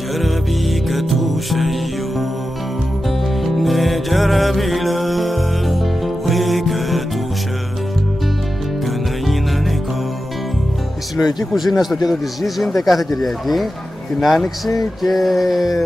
جربي كتوشيو نجربي Η συλλογική κουζίνα στο κέντρο της γης γίνεται κάθε Κυριακή, την Άνοιξη και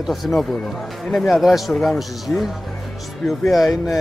το Φθινόπωρο. Είναι μια δράση της οργάνωσης γη, η οποία είναι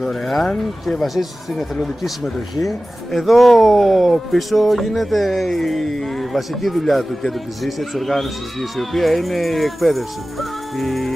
δωρεάν και βασίζεται στην εθελοντική συμμετοχή. Εδώ πίσω γίνεται η βασική δουλειά του κέντρου της γης, της οργάνωσης της γης, η οποία είναι η εκπαίδευση.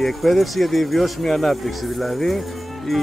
Η εκπαίδευση για τη βιώσιμη ανάπτυξη, δηλαδή η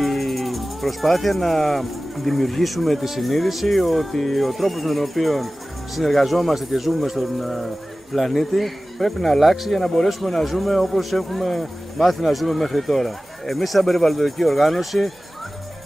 προσπάθεια να δημιουργήσουμε τη συνείδηση ότι ο τρόπος με τον οποίο συνεργαζόμαστε και ζούμε στον ε, πλανήτη πρέπει να αλλάξει για να μπορέσουμε να ζούμε όπως έχουμε μάθει να ζούμε μέχρι τώρα. Εμείς σαν περιβαλλοντική οργάνωση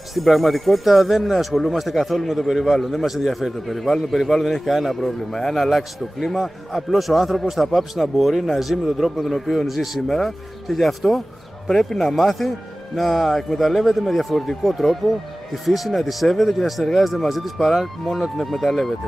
στην πραγματικότητα δεν ασχολούμαστε καθόλου με το περιβάλλον. Δεν μας ενδιαφέρει το περιβάλλον. Το περιβάλλον δεν έχει κανένα πρόβλημα. Αν αλλάξει το κλίμα, απλώς ο άνθρωπος θα πάψει να μπορεί να ζει με τον τρόπο τον οποίο ζει σήμερα και γι' αυτό πρέπει να μάθει να εκμεταλλεύεται με διαφορετικό τρόπο τη φύση, να τη σέβεται και να συνεργάζεται μαζί της παρά μόνο να την εκμεταλλεύεται.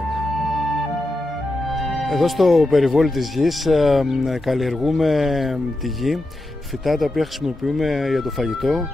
Εδώ στο περιβόλι της γης ε, καλλιεργούμε τη γη, φυτά τα οποία χρησιμοποιούμε για το φαγητό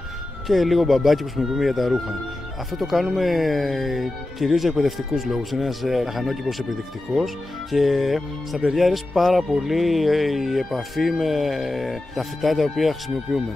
και λίγο μπαμπάκι που χρησιμοποιούμε για τα ρούχα. Αυτό το κάνουμε κυρίως για εκπαιδευτικούς λόγους. Είναι ένας ε, λαχανόκηπος επιδεικτικός και στα παιδιά αρέσει πάρα πολύ η επαφή με τα φυτά τα οποία χρησιμοποιούμε.